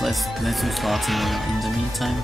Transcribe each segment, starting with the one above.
Let's let's do the, in the meantime.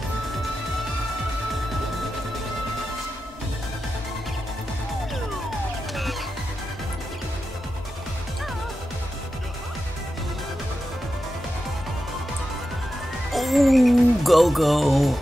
Oh, go go!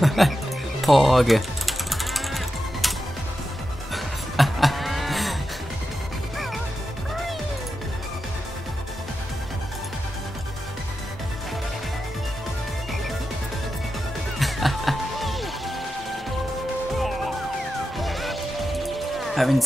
Pog.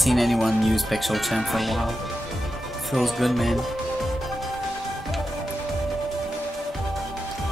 Seen anyone use Pixel Champ for a while. Feels good, man.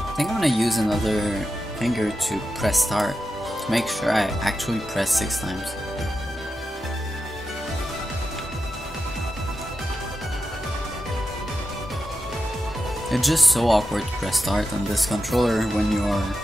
I think I'm gonna use another finger to press start to make sure I actually press six times. It's just so awkward to press start on this controller when you are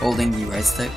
holding the right stick.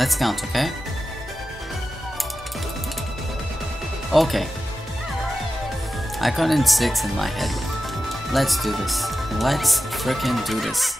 Let's count, okay? Okay. I counted 6 in my head. Let's do this. Let's freaking do this.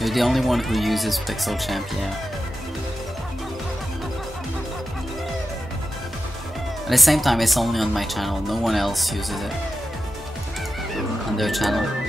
You're the only one who uses Pixel Champ, yeah. At the same time, it's only on my channel. No one else uses it. On their channel.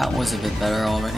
That was a bit better already.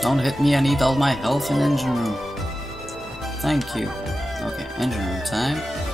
Don't hit me, I need all my health in engine room. Thank you. Okay, engine room time.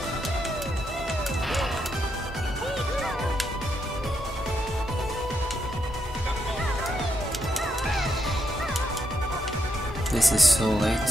Is so late.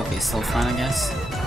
Okay, still fine I guess.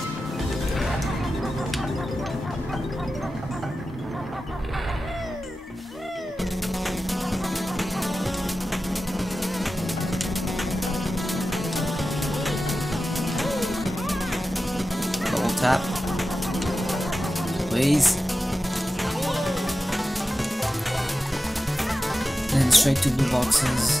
Straight to blue boxes.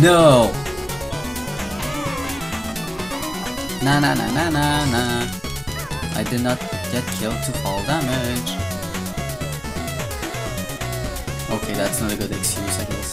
No! Na na na na na na. I did not get killed to fall damage. Okay, that's not a good excuse, I guess.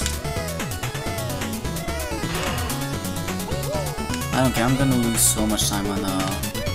I don't care, I'm gonna lose so much time on uh,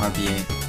RBA.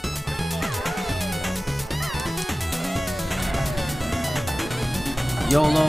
YOLO!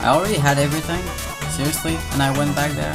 I already had everything? Seriously? And I went back there?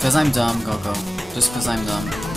Cause I'm dumb, Goku. Just cause I'm dumb.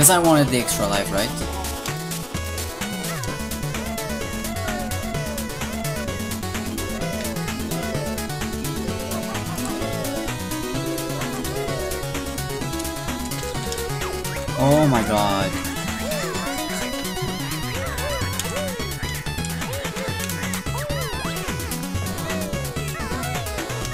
Cause I wanted the extra life, right?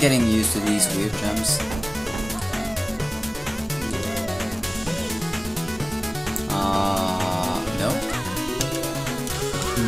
Getting used to these weird gems. Uh, no?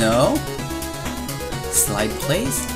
No? Slide place?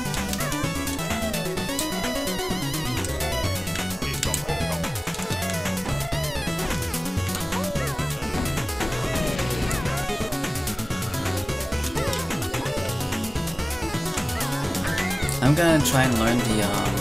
I'm gonna try and learn the um,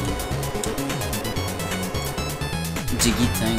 jiggy thing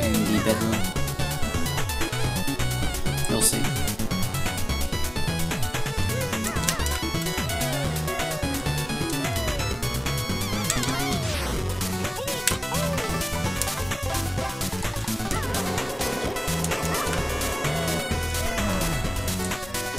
in the bedroom. You'll see.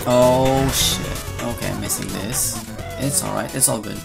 Oh shit. Okay, I'm missing this. It's alright, it's all good.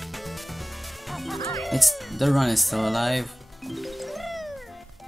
It's the run is still alive.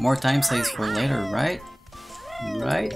More time saves for later, right? Right?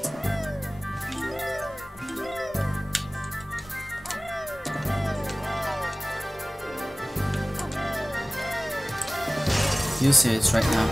You see it's right now.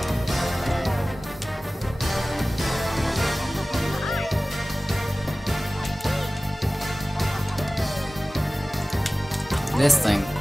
This thing.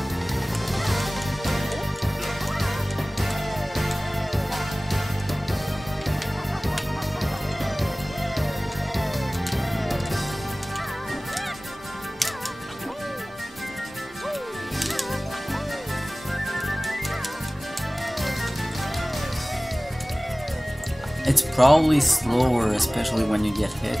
Probably slower, especially when you get hit,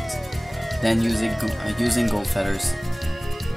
than using uh, using gold feathers.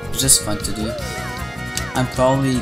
It's just fun to do. I'm probably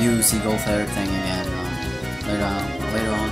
use the gold feather thing again um, later on. Later on.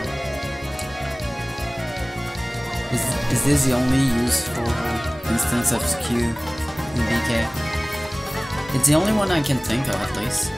Is is this the only useful instance of Q in BK? It's the only one I can think of, at least.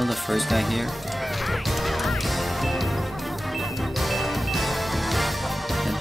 Kill the first guy here.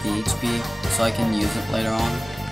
The HP so I can use it later on.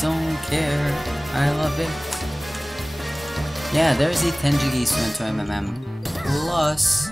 Don't care. I love it. Yeah, there's the 10 Jiggy to MMM. Plus,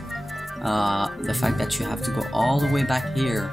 uh, the fact that you have to go all the way back here.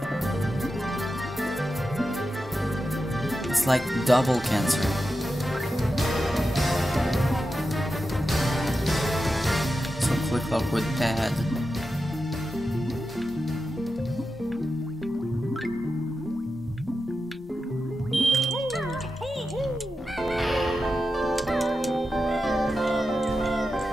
It's like double cancer. So quick luck with bad.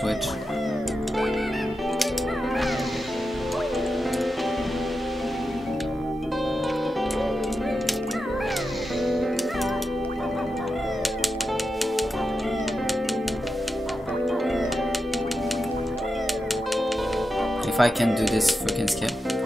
Switch. If I can do this freaking skip.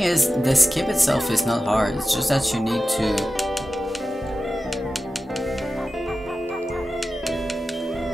Thing is, the skip itself is not hard, it's just that you need to...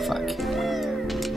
Fuck.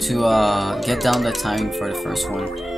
To uh, get down the timing for the first one.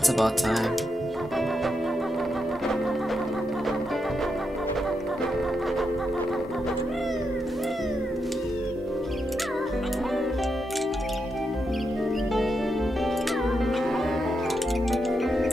That's about time.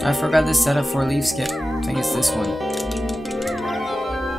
I forgot this setup for leaf skip. I think it's this one.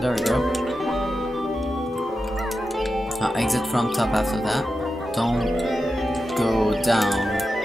There we go. Exit from top after that. Don't go down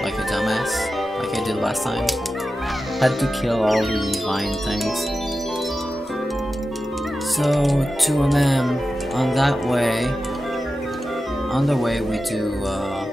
like a dumbass, like I did last time. Had to kill all the vine things. So, 2mm on that way. On the way we do, uh,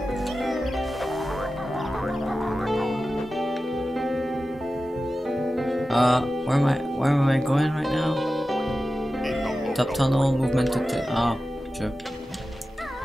Uh, where am I? Where am I going right now? Top tunnel movement to. Oh, true.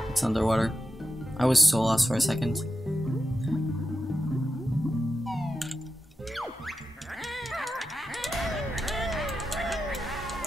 It's underwater. I was so lost for a second.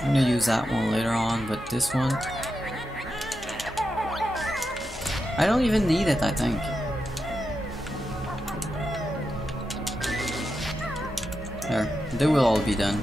I'm gonna use that one later on, but this one. I don't even need it, I think. There, they will all be done.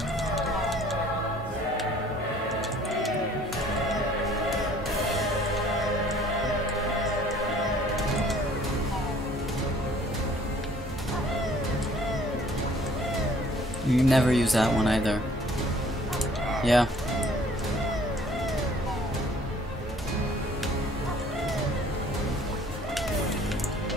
You never use that one either. Yeah.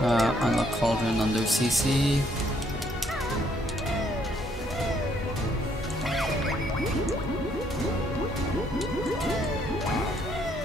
Uh, unlock cauldron under CC.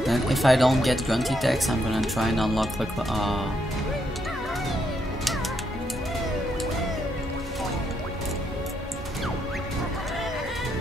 And if I don't get Grunty Text, I'm gonna try and unlock like uh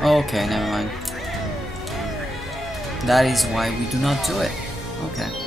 Okay, never mind. That is why we do not do it. Okay.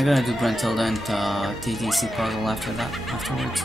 I'm gonna do Gruntilda and uh, TTC puzzle after that, afterwards.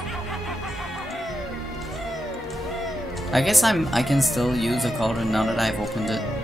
I guess I'm I can still use a cauldron now that I've opened it.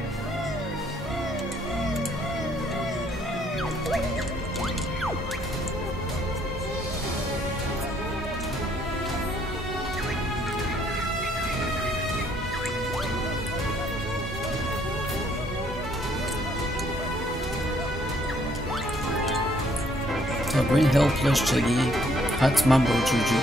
Plus Jiggy, Huts Mumbo Juju,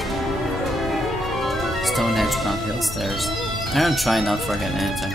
Stonehenge Mount Hill Stairs. I'm gonna try not forget anything.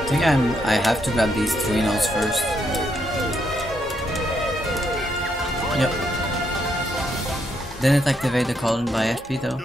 I think I'm I have to grab these three notes first. Didn't activate the cauldron by FP though.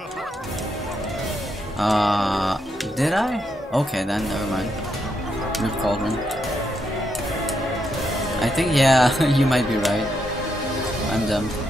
Uh did I? Okay then never mind. Root cauldron. I think yeah, you might be right. I'm dumb.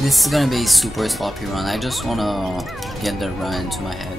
This is gonna be a super sloppy run. I just wanna get the run into my head.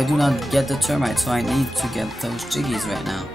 I do not get the termite, so I need to get those jiggies right now.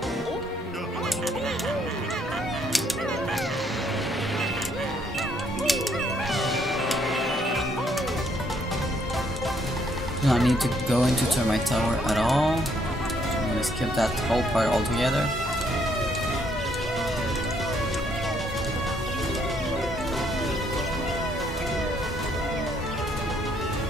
Do not need to go into termite tower at all. So I'm gonna skip that whole part altogether.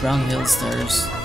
Brown Hill Stairs.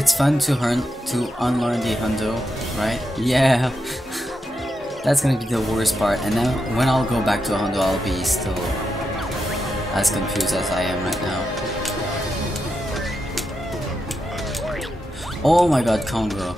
It's fun to learn to unlearn the hundo, right? Yeah. That's gonna be the worst part. And then when I'll go back to a hundo, I'll be still as confused as I am right now. Oh my god, Conga.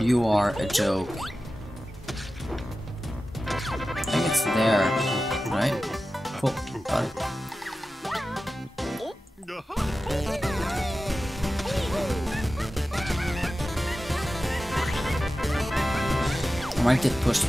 You are a joke.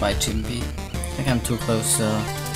By Chimpy. I think I'm too close. Uh...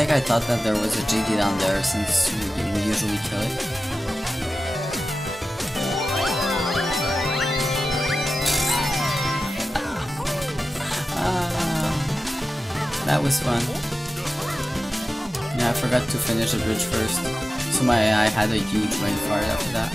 sec I thought that there was a Jiggy down there since we, usually kill it. Ah, that was fun. Yeah, I forgot to finish the bridge first. So my I had a huge rain fart after that.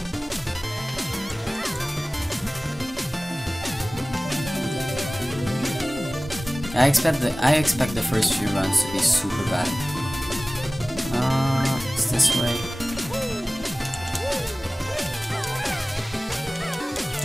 I expect the I expect the first few runs to be super bad. This way.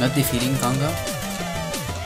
Not defeating Conga?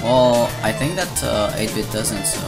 Well, I think that 8-bit uh, doesn't, so...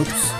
Oops.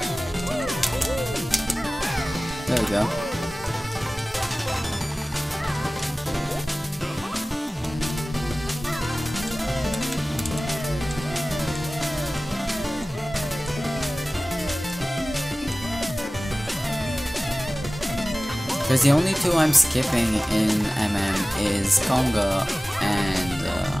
The only two I'm skipping in MM is Conga and uh,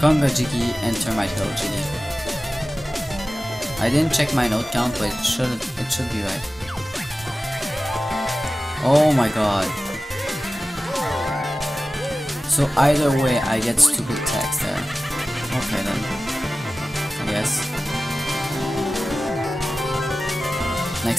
Conga Jiggy and Termite Hill. I didn't check my note count, but it should it should be right. Oh my god. So either way, I get stupid text there.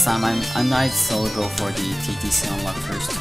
Time, I'm, I might still go for the TTC unlock first.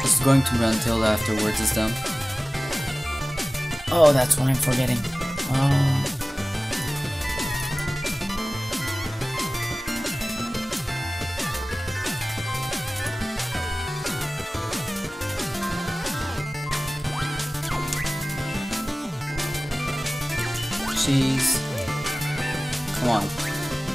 Just going to run till afterwards is done. Oh, that's what I'm forgetting. Uh,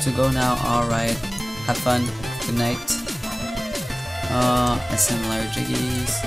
have to go now. Alright. Have fun. Good night. Uh, SMLR Jiggies.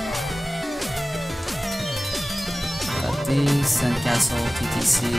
Got these. Sandcastle, TTC.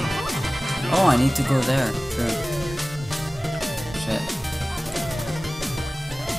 Oh, I need to go there. True. Shit.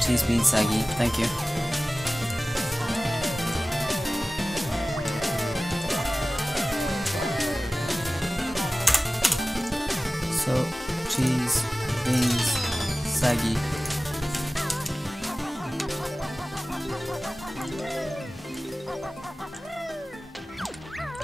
Cheese beans, Saggy. Thank you.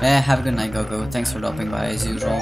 Eh, have a good night, Gogo. Thanks for dropping by as usual.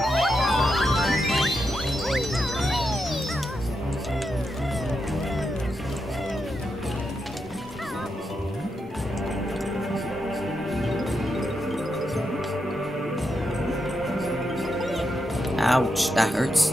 Ouch, that hurts.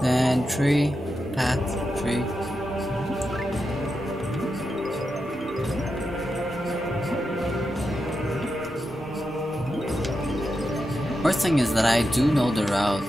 Then tree, path, tree. Worst thing is that I do know the route.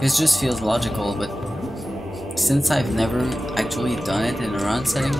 It just feels logical, but since I've never actually done it in a run setting,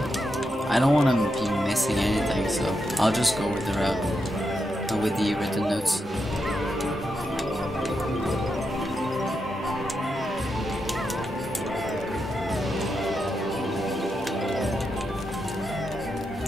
I don't want to be missing anything, so I'll just go with the route, with the written notes.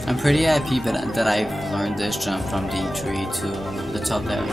I'm pretty happy that, that I've learned this jump from the tree to the top there.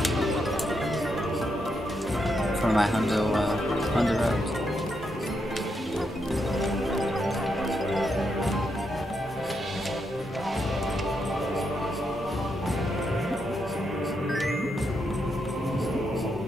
For my Hundo, uh, road.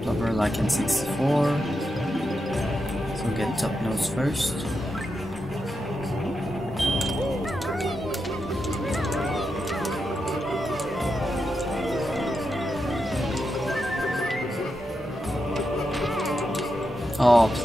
Blubber like in 64. So get top notes first.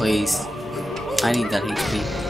Please. I need that HP.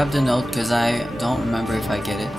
Grab the note because I don't remember if I get it.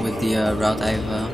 With the uh, route I've uh,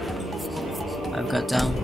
I've got down.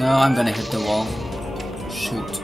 No, I'm gonna hit the wall. Shoot.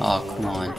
Oh, come on.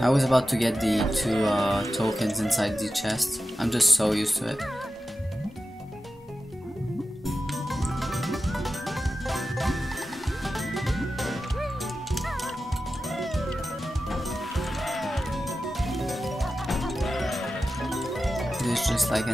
I was about to get the two uh, tokens inside the chest. I'm just so used to it.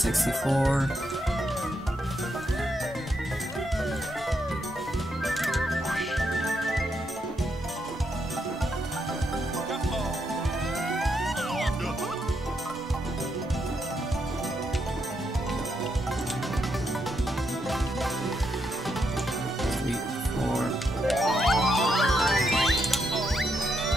64.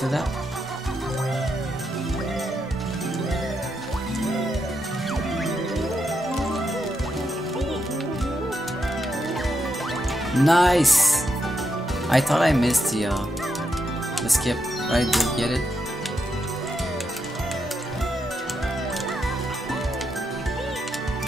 Be 100 after that. Nice! I thought I missed the, uh, the skip, but I did get it.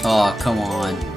Oh, come on.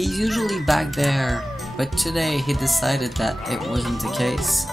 He's usually back there, but today he decided that it wasn't the case.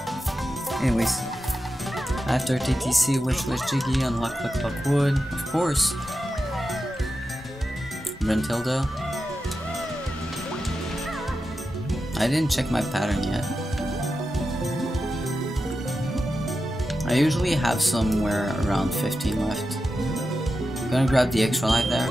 Anyways, after TTC, which was Jiggy, unlock Click Clock Wood, of course. Gruntilda. I didn't check my pattern yet. I usually have somewhere around 15 left. I'm gonna grab the extra life there,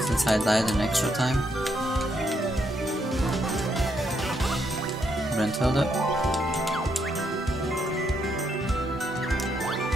since I died an extra time. Gruntilda.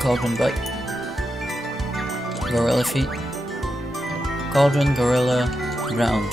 Cauldron Butt. Gorilla Feet. Cauldron, Gorilla, Ground.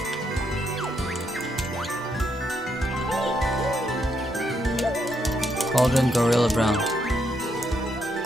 Cauldron, Gorilla, Brown.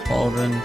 Cauldron,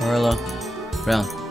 Gorilla, Brown.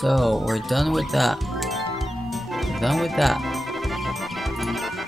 So, we're done with that. We're done with that.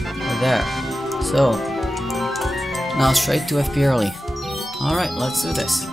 We're there. So, now straight to FP early. Alright, let's do this.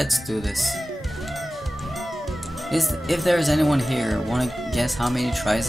Let's do this. Is if there's anyone here, wanna guess how many tries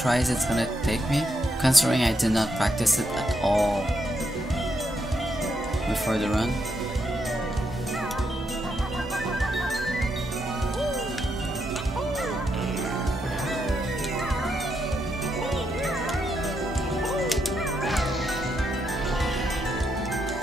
tries it's gonna take me? Considering I did not practice it at all before the run.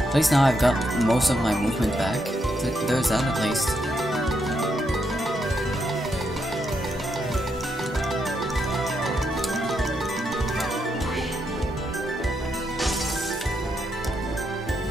At least now I've got most of my movement back. Th there's that at least.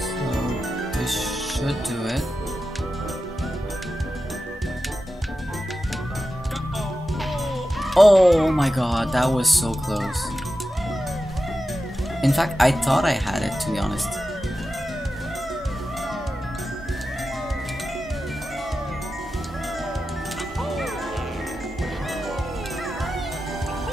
So this should do it. Oh my god, that was so close. In fact, I thought I had it to be honest.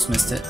Almost missed it.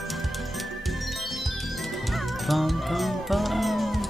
Bum, bum, bum,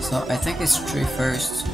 so I think it's tree first.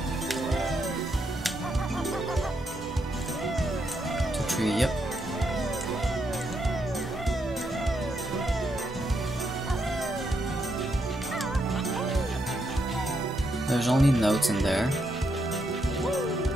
Notes in there.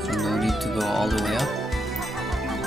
So no need to go all the way up.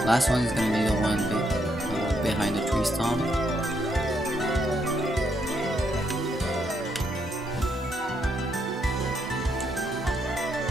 Last one is gonna be the one be uh, behind the tree stomp.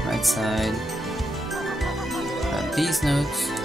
Right side. Grab these notes.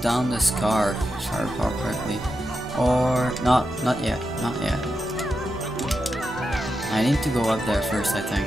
Down the scar, if I recall correctly. Or, not, not yet, not yet. I need to go up there first, I think.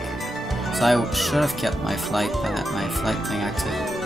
So I should have kept my flight, my flight thing active.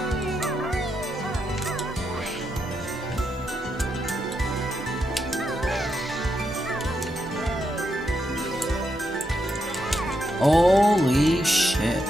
Holy shit.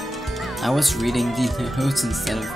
I was reading the notes instead of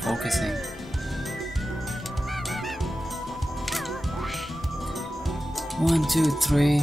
focusing. Two, three.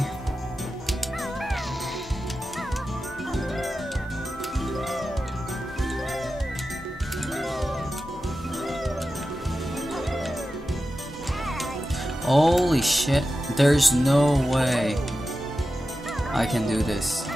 Holy shit, there's no way I can do this.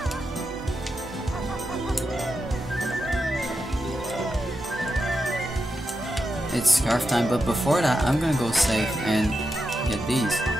It's scarf time, but before that, I'm gonna go safe and get these.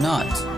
Not.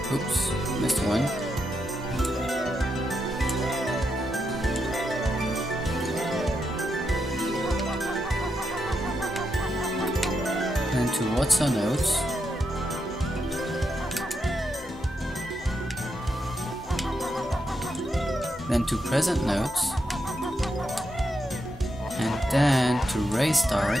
Restart.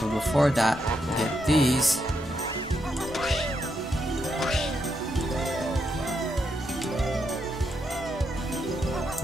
But before that, get these.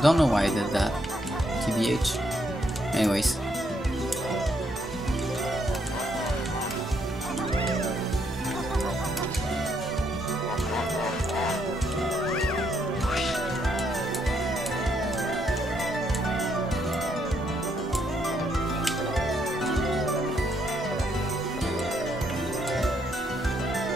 Don't know why I did that. TBH. Anyways.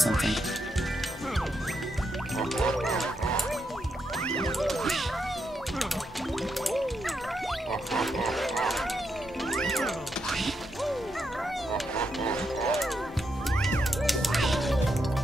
Something.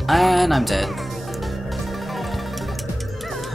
And I'm dead.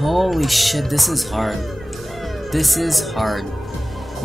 Holy shit, this is hard. This is hard.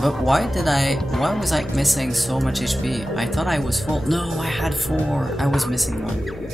But why did I... Why was I missing so much HP? I thought I was full. No, I had four. I was missing one.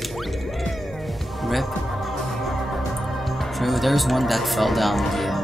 There's one that fell down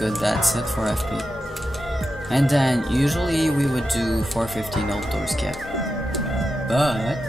good, that's it for FP. And then, usually we would do 415 outdoors skip. But,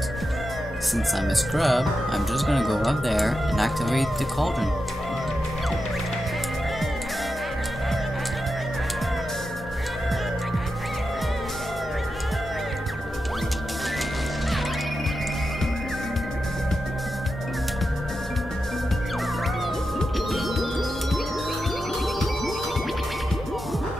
since I'm a scrub, I'm just gonna go up there and activate the cauldron.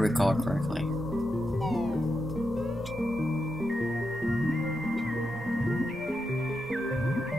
Recall correctly.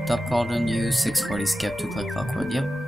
Top cauldron use 640 skip to Click Clock Wood, yep.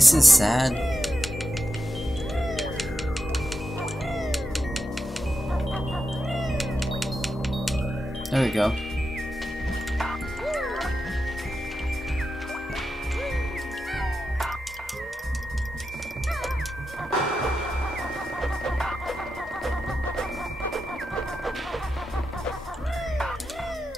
This is sad. There we go.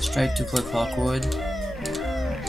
Straight to Click Clock Wood.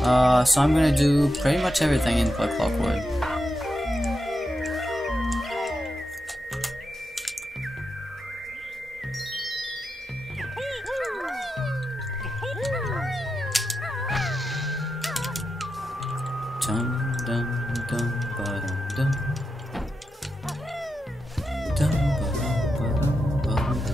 Uh, so I'm gonna do pretty much everything in Click Clock Wood.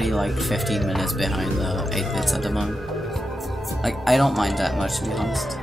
Already like 15 minutes behind the 8 bits at the moment. Like, I don't mind that much to be honest.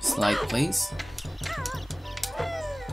Slide please.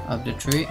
Up the tree.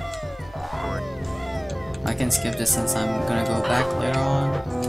I can skip this since I'm gonna go back later on.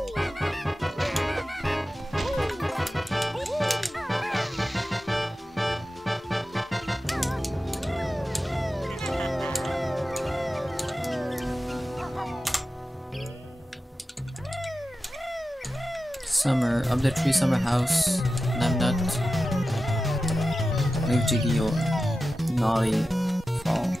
Fall.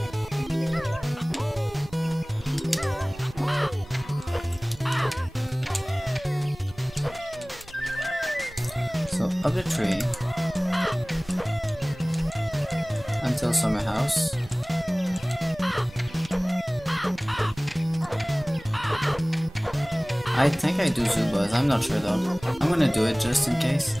do Zubbas, I'm not sure though. I'm gonna do it just in case.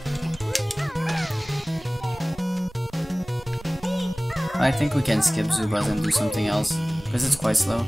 I think we can skip Zubbas and do something else, because it's quite slow.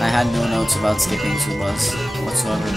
I had no notes about skipping Zubbas whatsoever.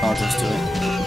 I'll just do it.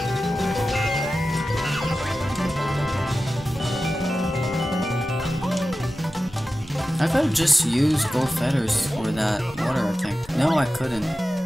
I could have just used gold feathers for that water, I think. No, I couldn't.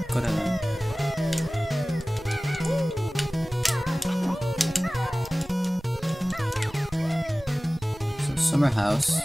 Could have. So, summer house.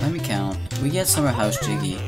Let me count. We get summer house Jiggy.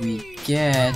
We get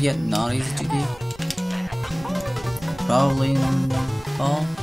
get not easy to get? Probably in fall.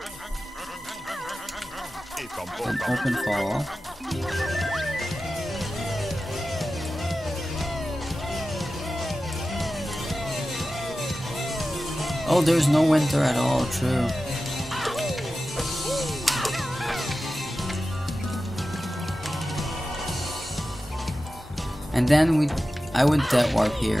I would death warp here.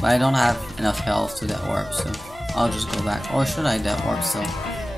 But I don't have enough health to death warp, so I'll just go back. Or should I death warp still?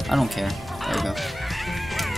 I don't care. There we go.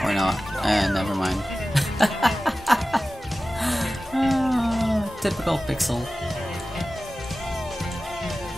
Or not. And never mind. Ah, typical pixel.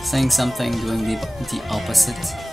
Saying something, doing the, the opposite.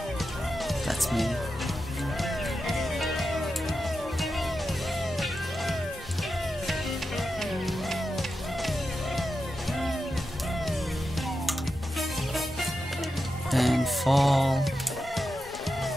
10, fall.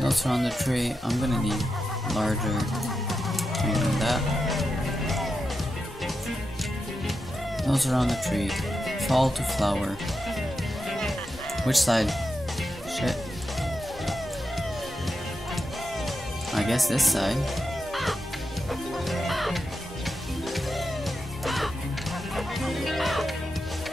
Notes around the tree. I'm gonna need larger tree than that. Notes around the tree. Fall to flower. Which side? Shit. I guess this side.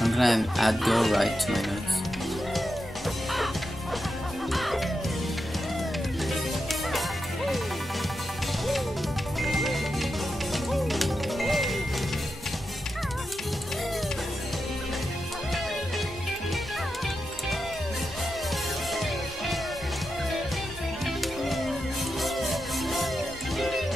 I'm gonna add go right to my nose.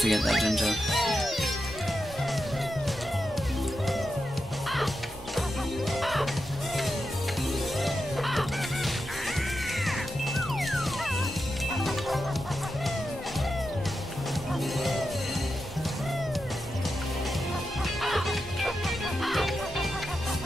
That ginger.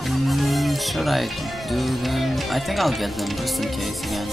Mm, should I do them? I think I'll get them just in case again.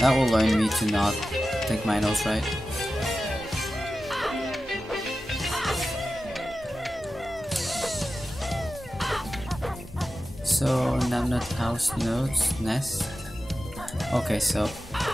That will learn me to not take my nose right. So Nabnut house notes nest. Okay, so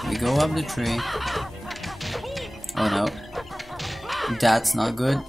we go up the tree. Oh no. That's not good.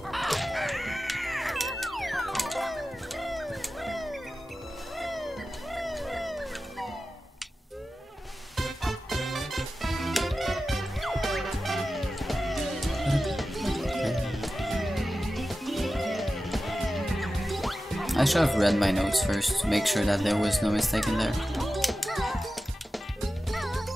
Read my notes first to make sure that there was no mistake in there.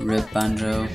Rip Banjo.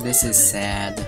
This is sad.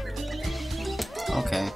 Okay.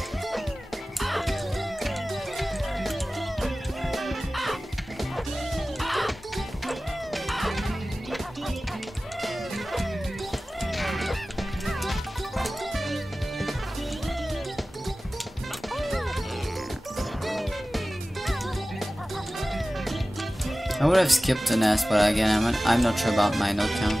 Would have skipped the nest, but again, I'm, I'm not sure about my note count.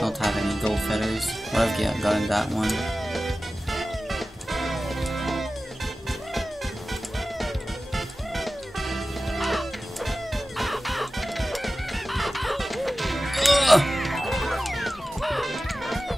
Don't have any gold feathers. Would have gotten that one.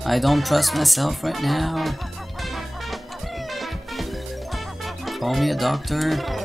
I don't trust myself right now. Call me a doctor.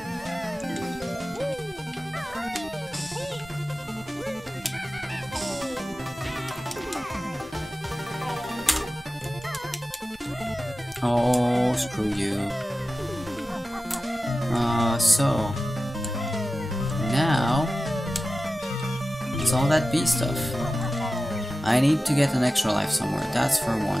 Get an extra life somewhere, that's for one.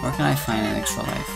Where can I find an extra life?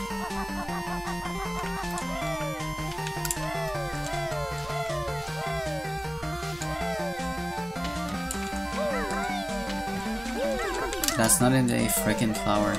That's not in the freaking flower.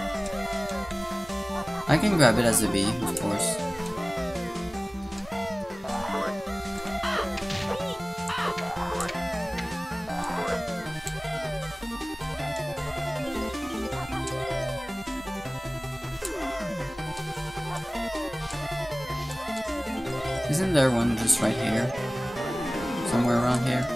I can grab it as a bee, of course.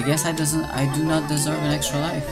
I guess I doesn't I do not deserve an extra life.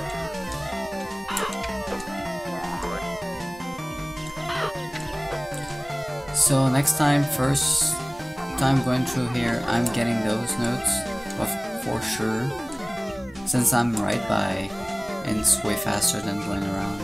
So next time, first time going through here, I'm getting those notes of for sure. Since I'm right by and it's way faster than going around.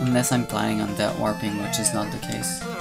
Unless I'm planning on that warping, which is not the case.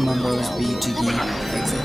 Mumbo's BGS exit.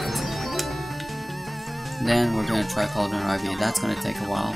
Then we're gonna try Cauldron RB. That's gonna take a while.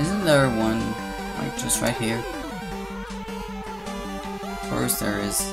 Isn't there one, like, just right here? Course there is.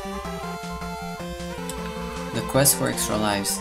The quest for extra lives.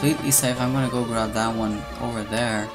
Completely safe, I'm gonna go grab that one over there.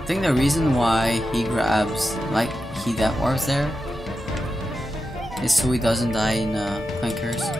I think the reason why he grabs, like, he that warps there is so he doesn't die in uh, clankers.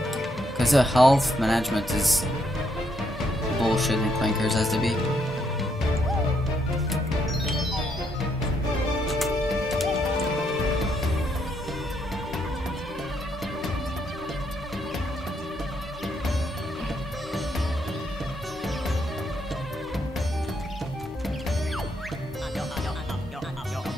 Because the health management is bullshit in clankers has to be.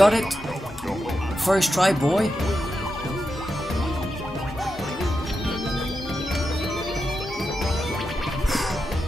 Got it! First try, boy!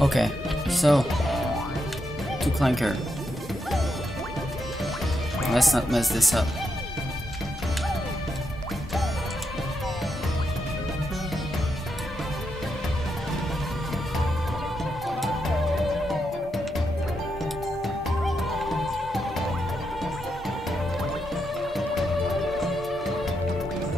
Okay, so to Clanker. Let's not mess this up.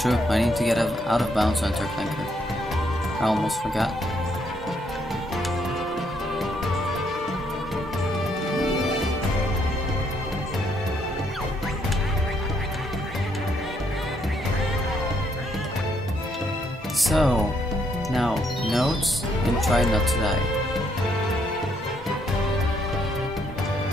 True, I need to get out of bounds enter Clanker. I almost forgot.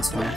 Last one.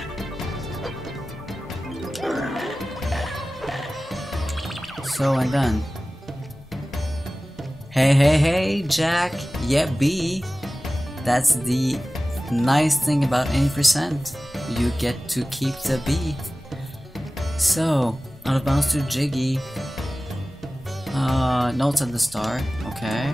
So and then. Hey hey hey Jack. Yeah B. That's the nice thing about any percent. You get to keep the bee So out of bounds to Jiggy. Uh, notes at the start. Okay.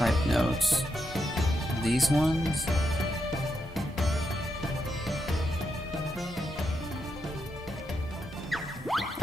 Pipe notes. These ones.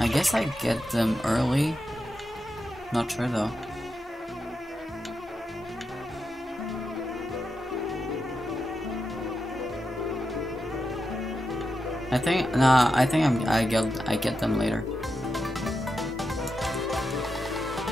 I guess I get them early. Not sure though. I think nah. I think I'm. I get. I get them later.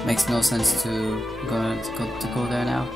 Makes no sense to go to go, to go there now.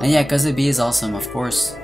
And yeah, because the bee is awesome, of course.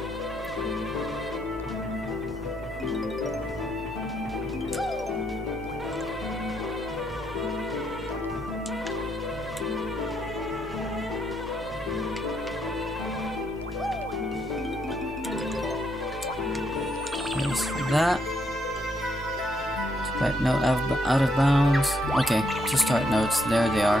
To start notes. There they are.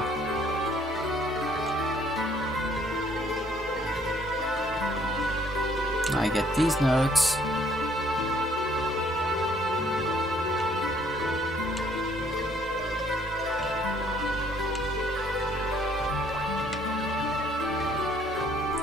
I get these notes.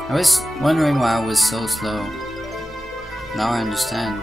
I was wondering why I was so slow. Now I understand.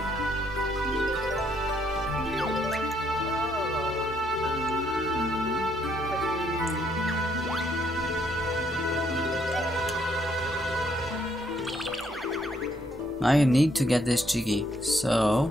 I need to get this Jiggy, so...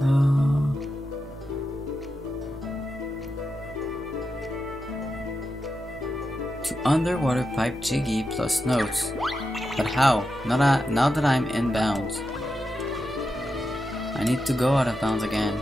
Uh, to underwater pipe Jiggy plus notes. But how? Not a, now that I'm in bounds. I need to go out of bounds again.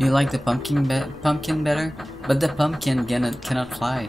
You like the pumpkin be pumpkin better? But the pumpkin cannot, cannot fly.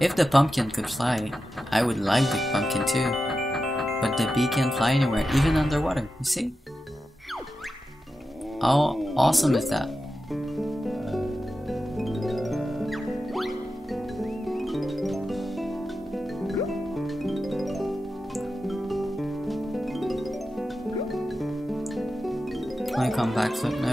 If the pumpkin could fly, I would like the pumpkin too. But the bee can't fly anywhere, even underwater, you see? How awesome is that?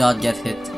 Not get hit.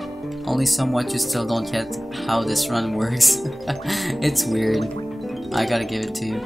Only somewhat you still don't get how this run works. it's weird. I gotta give it to you.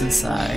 Inside.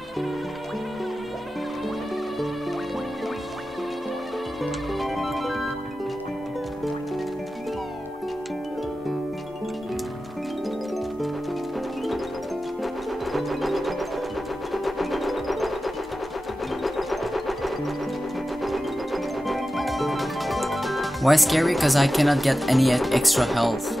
Because I cannot get any extra health.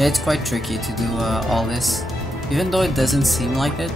Yeah, it's quite tricky to do uh, all this, even though it doesn't seem like it.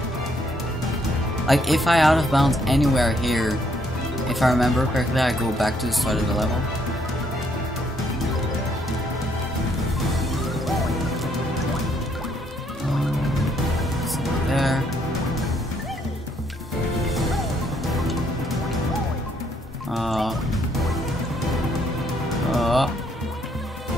Like, if I out of bounds anywhere here, if I remember correctly, I go back to the start of the level.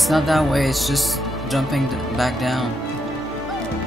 It's not that way, it's just jumping back down.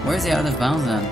Where's the out of bounds then?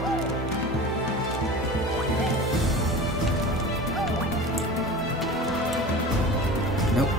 Nope.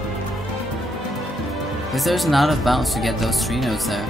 Because there's an out of bounds to get those three notes there.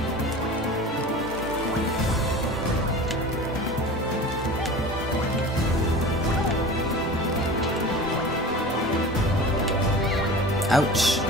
Ouch.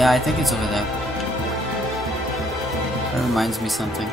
Yeah, I think it's over there. That reminds me something.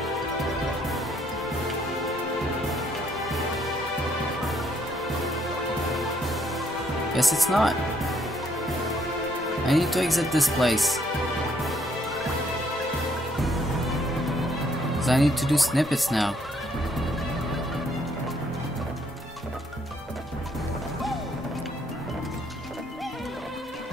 Guess it's not. I need to exit this place. Cause I need to do snippets now.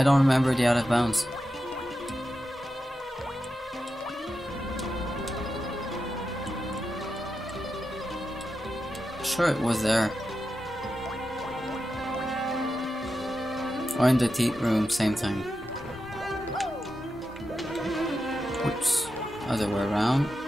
I don't remember the out of bounds. Sure, it was there. Or in the teat room, same thing. Oops. Other way around.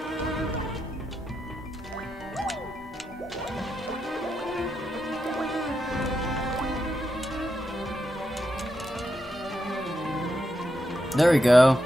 We go.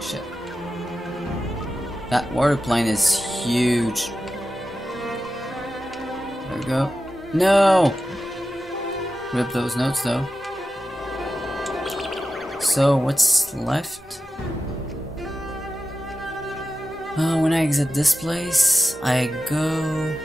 Shit. That water plane is huge. There we go. No! Rip those notes though. So what's left? Uh, when I exit this place, I go...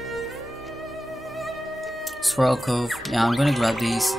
Swirl Cove. Yeah, I'm gonna grab these.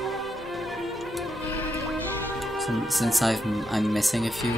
Since, I've, I'm missing a few.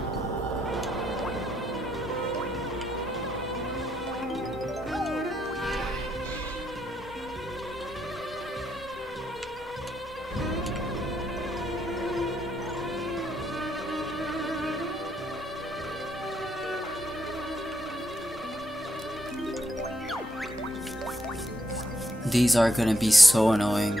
These are gonna be so annoying.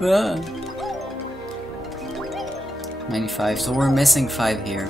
Ah. 95, so we're missing 5 here.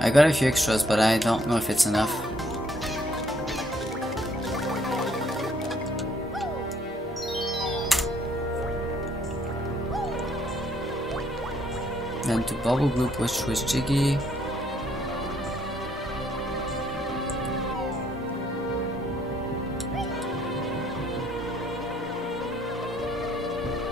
I got a few extras, but I don't know if it's enough. Then to Bubblegloop, which was Jiggy.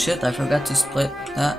Shit, I forgot to split that.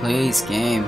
Please, game.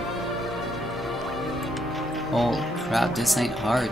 Oh crap, this ain't hard.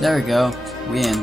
There we go. We in.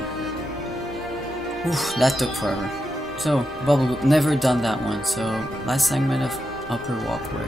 Oof, that took forever. So, Bubblegloop, never done that one, so last segment of Upper Walkway.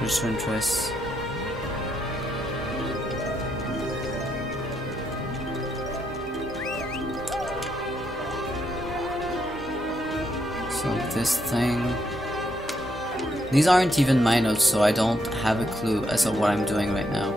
Register interest. So this thing... These aren't even my notes, so I don't have a clue as to what I'm doing right now.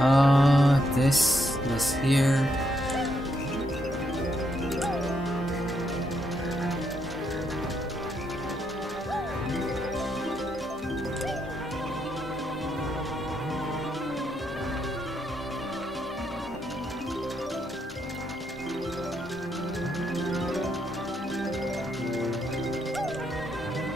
Uh, this, this here.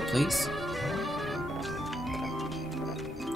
quickly, please.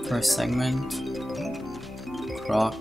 First segment. Croc.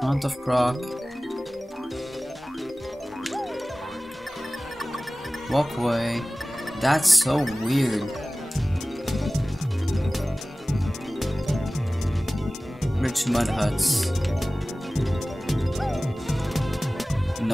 Front of Croc. Walkway. That's so weird. Rich mud huts.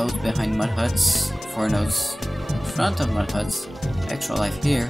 Nodes behind mud huts. Four nodes in front of mud huts. Extra life here.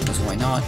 Because why not?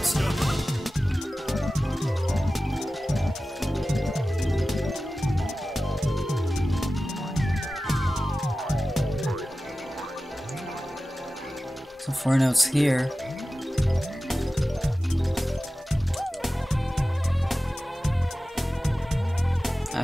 So four notes here.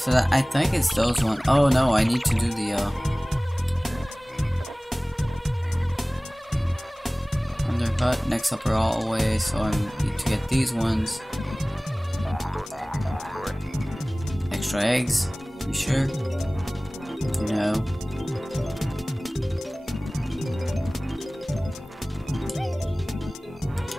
After that, I think it's those one. Oh no, I need to do the uh, undercut next upper all the way. So I need to get these ones. Extra eggs. You sure? No.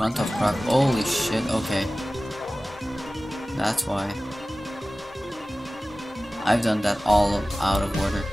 Front of crop. Holy shit, okay. That's why. I've done that all out of order.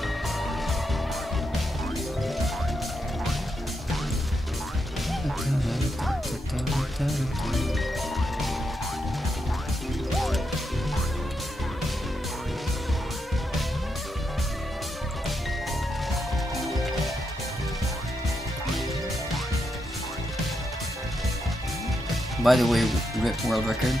By the way, rip world record.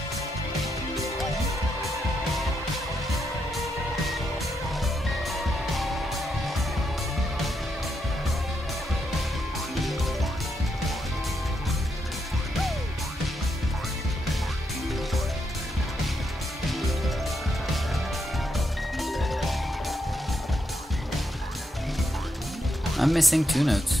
Missing two notes.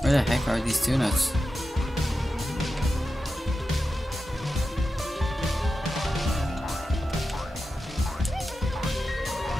Where the heck are these two notes?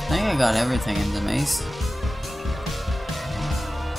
I think I got everything in the maze.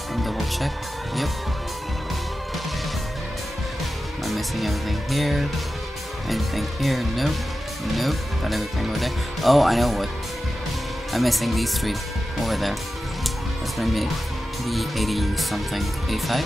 And double check. Yep. Am I missing everything here? Anything here? Nope. Nope. Got everything over there. Oh, I know what. I'm missing these three over there. That's gonna be, be 80 something. 85?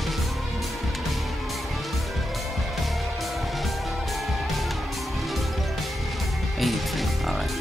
Eighty-three. Alright.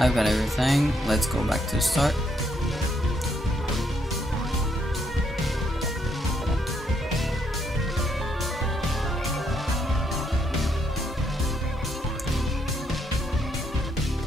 I've got everything. Let's go back to start.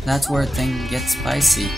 That's where things get spicy.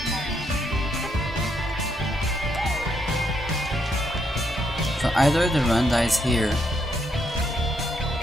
Either the run dies here,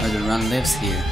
or the run lives here.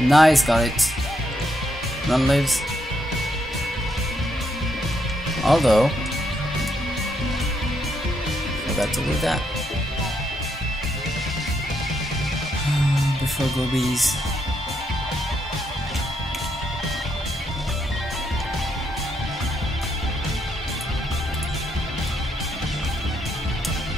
Nice, got it. Run lives. Although, forgot to do that. Before Gobi's.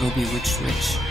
Gobi Witch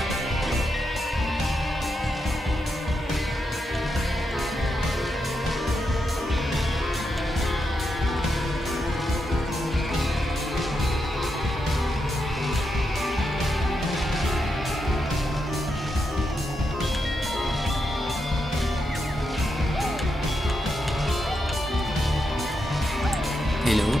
Hello.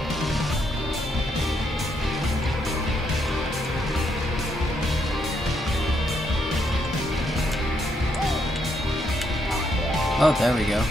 Oh, there we go.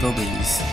Go bees.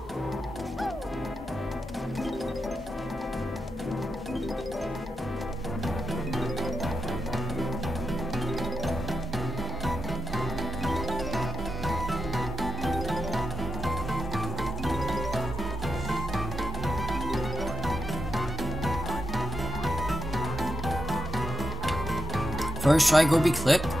First try go be clipped.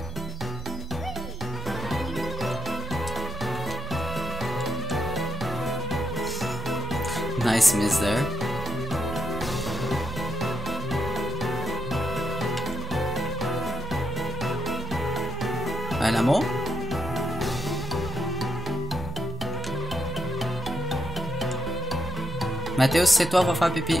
C'est toi, va faire pipi.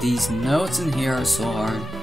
These notes in here are so hard.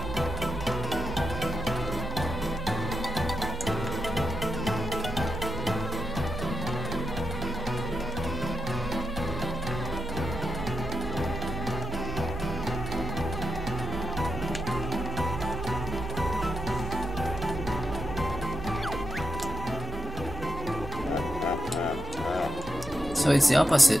It's the opposite.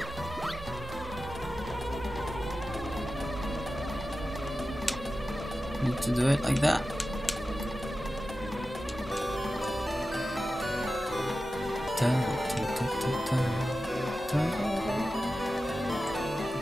Need to do it like that.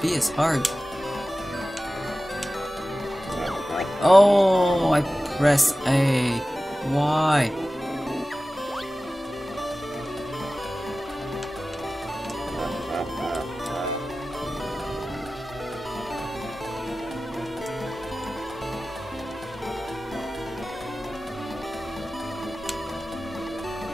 B is hard. Oh, I press A. Why?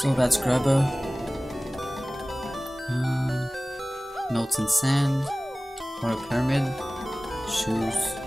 So that's Grabba. Uh, notes in sand. Or a pyramid. Shoes.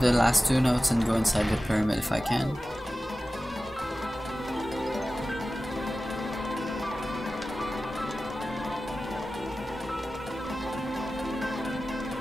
The last two notes and go inside the pyramid if I can.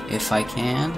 If I can.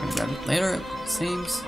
I'll grab it later, it seems.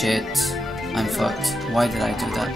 Shit. I'm fucked. Why did I do that?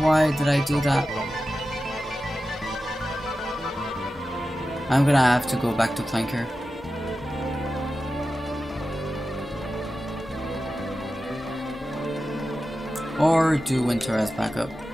Why did I do that? I'm gonna have to go back to Clanker. Or do Winter as backup.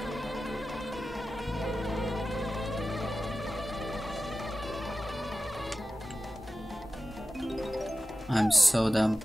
So dumb.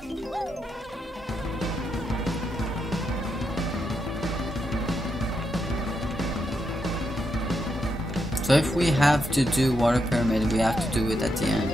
So if we have to do water pyramid, we have to do it at the end.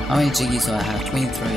How many jiggies do I have? 23.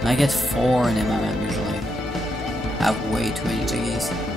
And I get 4 in MMM usually. I have way too many jiggies.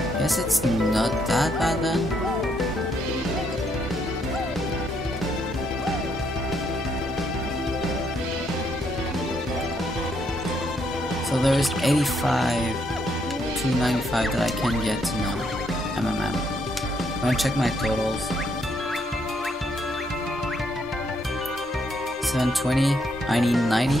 720, I need 90.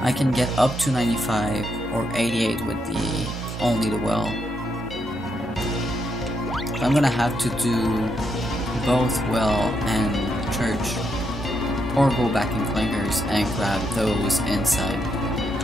I can get up to 95 or 88 with the only the well. I'm gonna have to do both well and church. Or go back in clankers and grab those inside.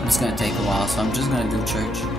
It's gonna take a while, so I'm just gonna do church.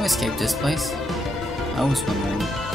You escape this place? I was wondering.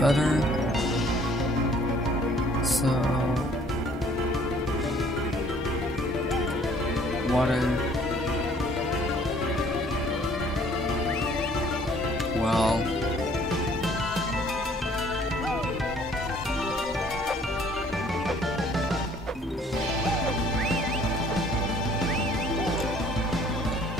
Gutter.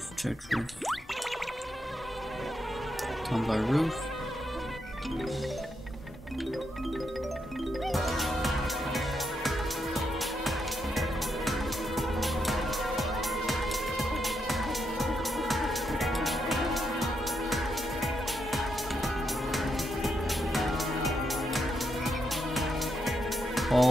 Roof, roof, Tumblar roof.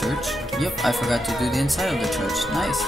Church? Yep, I forgot to do the inside of the church. Nice.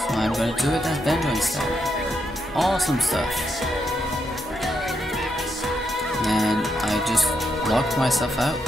So I'm gonna do it as Banjo style. Awesome stuff. And I just locked myself out.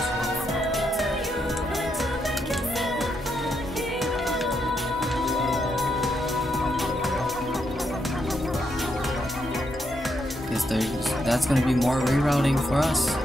Because there's that's gonna be more rerouting for us.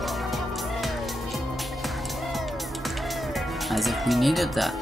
We needed that.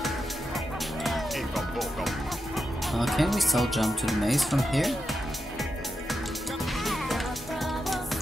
Uh, can we still jump to the maze from here?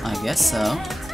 I guess so.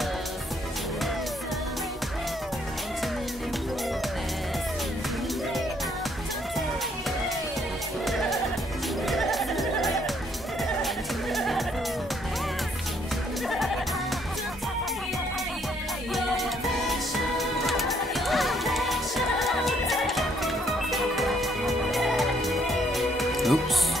Oops.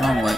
Wrong way.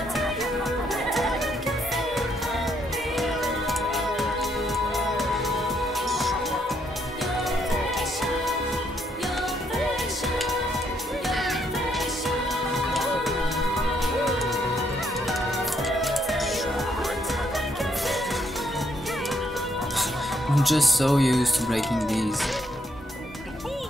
I'm just so used to breaking these.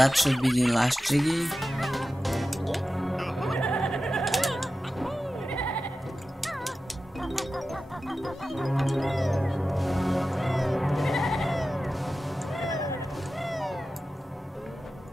That should be the last Jiggy.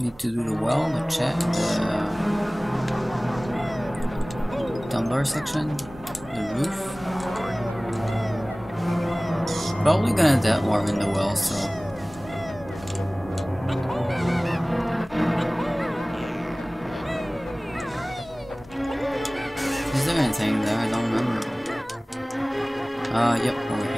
Need to do the well, the check, the uh, Tumblar section, the roof. Probably gonna dead warm in the well, so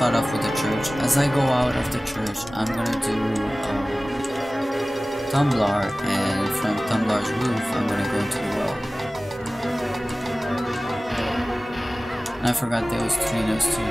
start off with the church. As I go out of the church, I'm gonna do um, Tumblar, and from Tumblar's roof, I'm gonna go into the well. And I forgot there was Trinos too.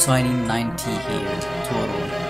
So I need 90 here total.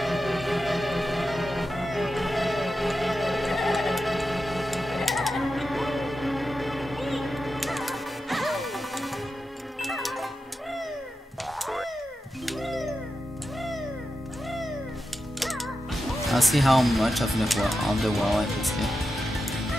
See how much of the well, of the well I can see.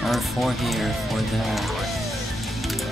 Are four here, four there,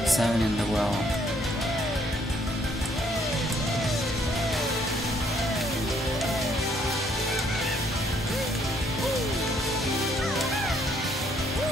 seven in the well.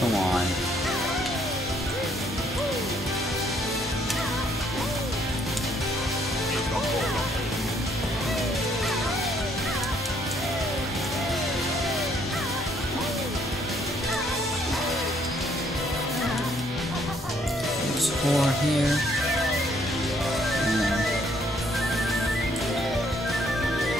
Come on.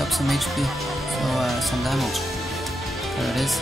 Up some HP, so uh, some damage. There it is.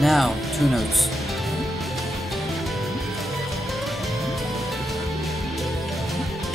Now, two notes.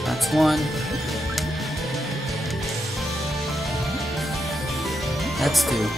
That's one. That's two.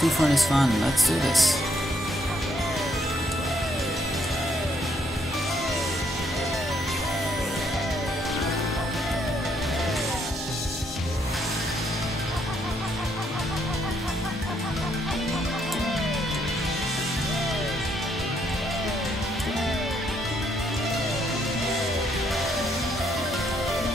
Two furnace fun, let's do this.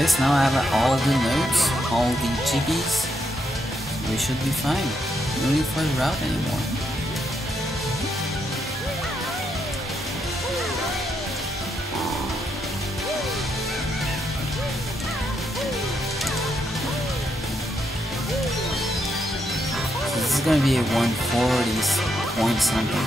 This now I have all the notes, all the jiggies. We should be fine. No need for the route anymore. This is gonna be a 140 point something,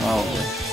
probably.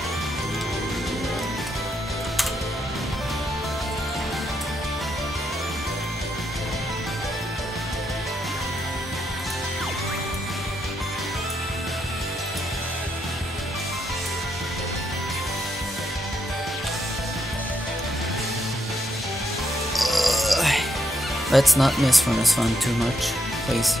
Let's not miss Furnace Fun too much, please.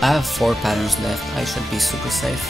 I have 4 patterns left, I should be super safe.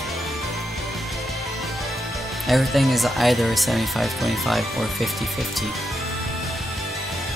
Everything is either 75-25 or 50-50.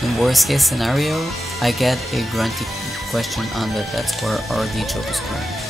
In worst case scenario, I get a grunty question on the death score or the choke score.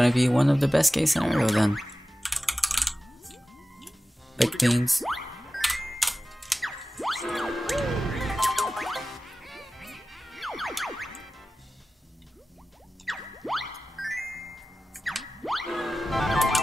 Gonna be one of the best case scenario then. Baked beans.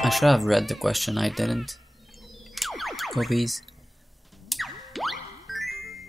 I should have read the question, I didn't. Go bees.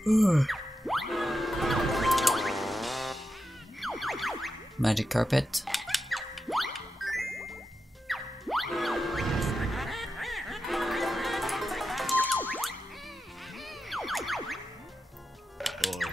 Magic carpet.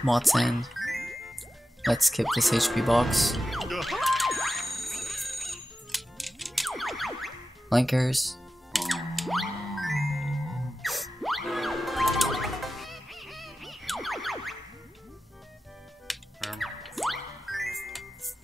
Mod sand. Let's skip this HP box. Blinkers.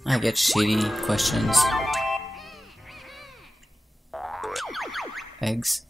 I get shitty questions. Eggs.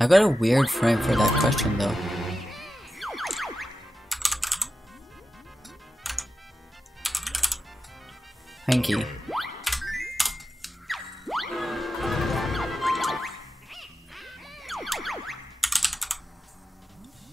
I got a weird frame for that question though.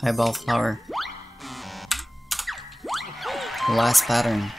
Eyeball flower. Last pattern.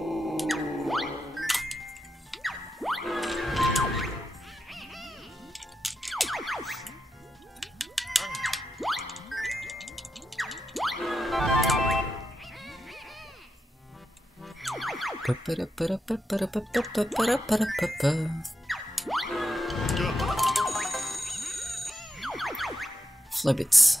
Flibbits.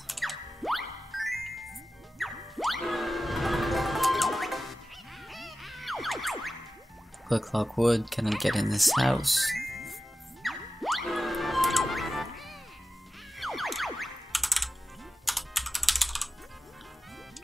Look like wood cannot get in this house.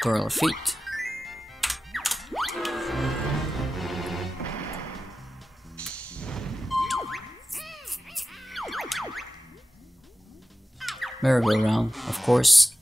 Girl feet. Merry-go-round, of course.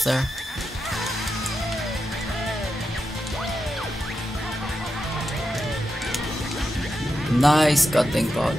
Almost there. Nice cutting pot.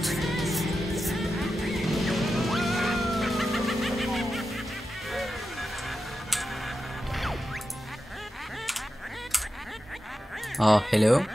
Oh, hello.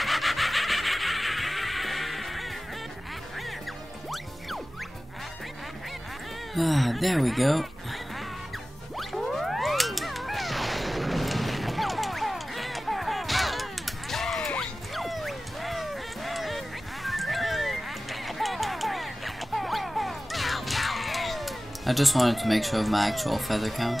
I just wanted to make sure of my actual feather count.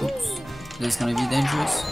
Oops. This is gonna be dangerous.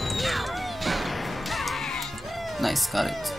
Nice, got it.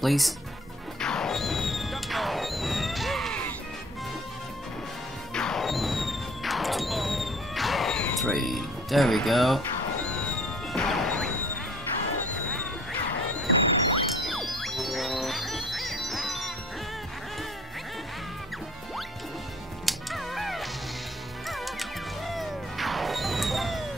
Please.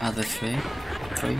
Of three. Three.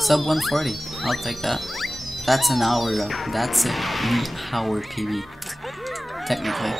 Sub 140. I'll take that. That's an hour. That's an hour PB. Technically.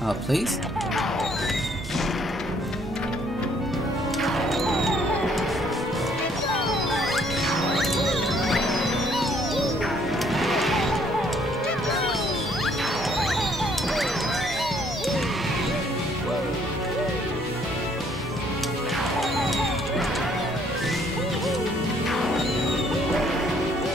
Oh, please?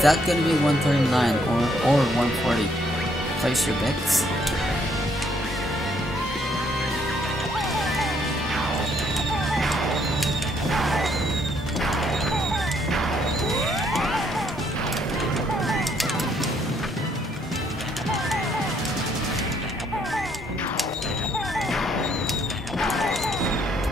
Is that gonna be 139 or, or 140? Place your bets.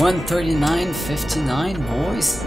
One thirty nine fifty nine, boys.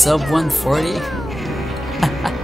Sub one forty.